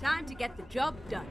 Time to get the job done.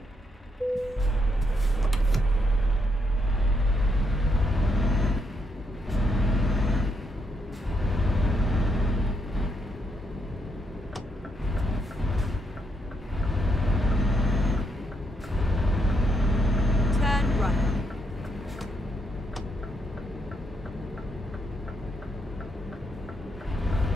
Turn right.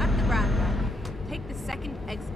At the roundabout, take the second exit.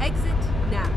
Exit now.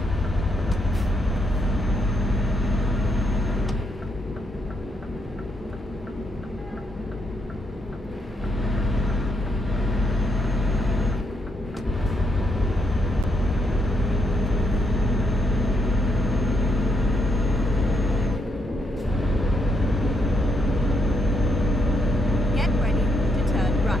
Get ready to turn right.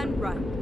Turn right.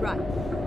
Right.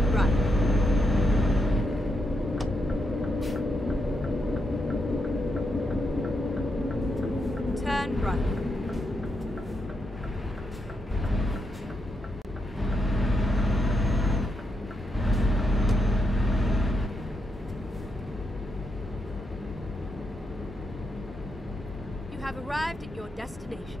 Destination.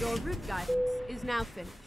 Your route guidance is now finished.